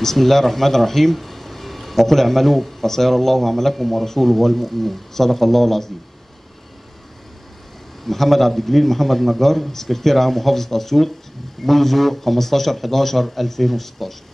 بسم الله الرحمن الرحيم. وقل اعملوا فسيرى الله عملكم ورسوله والمؤمنون. صدق الله العظيم. محمد عبد الجليل محمد النجار سكرتير عام محافظة أسيوط منذ 15 11 2016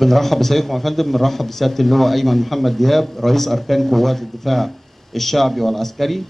بنرحب بسيدكم يا فندم. بنرحب بسيادة اللواء أيمن محمد دياب رئيس أركان قوات الدفاع الشعبي والعسكري.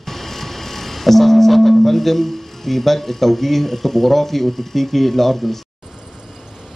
أستاذن سيادتك يا فندم في بدء التوجيه الطبوغرافي والتكتيكي لأرض الاستقرار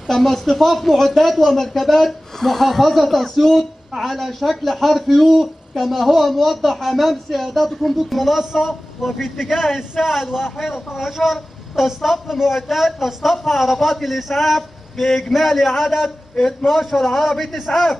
تم اصطفاف معدات ومركبات محافظة أسيوط على شكل حرف يو كما هو موضح أمام سيادتكم بالمنصة وفي اتجاه الساعة الواحدة عشر تصطف معدات تصطف عربات الإسعاف بإجمالي عدد 12 عربة إسعاف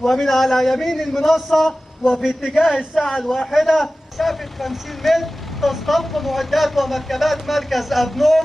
ومن على يمين المنصة وفي اتجاه الساعة الواحدة مسافة 50 متر تصطف معدات ومركبات مركز أبنوم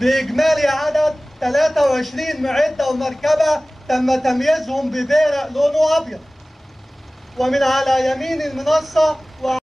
بإجمالي عدد 23 معدة ومركبة تم تمييزهم ببيرق لونه أبيض. ومن على يمين المنصة و...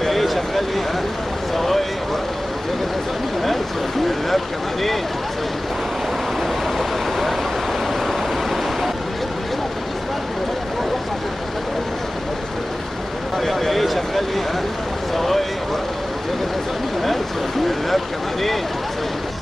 إيه شغال إيه؟ سواء إيه؟ اللاب كمان إيه؟ شغال إيه؟ سواء إيه؟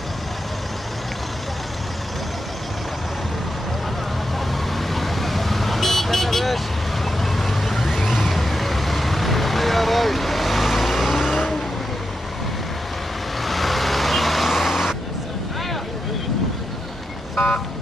啊